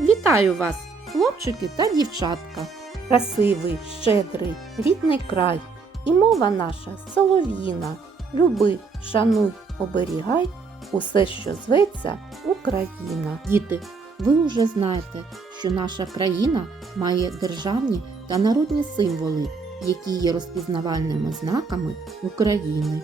Вітаю вас, хлопчики та дівчатка. Красивий, щедрий, рідний край. І мова наша солов'їна. Люби, шануй, оберігай усе, що зветься Україна. Діти, ви вже знаєте, що наша країна має державні та народні символи, які є розпізнавальними знаками України.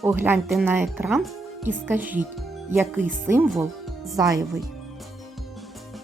Погляньте на екран і скажіть, який символ зайвий.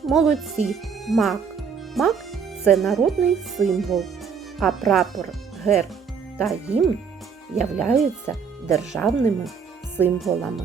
Молодці, мак. Мак це народний символ, а прапор, герб та гімн являються державними символами.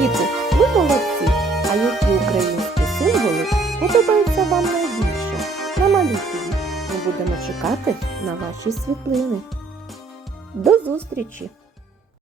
Діти, ви молодці! А які українські символи подобаються вам найбільше? Намалюйте їх. Ми будемо чекати на ваші світлини. До зустрічі!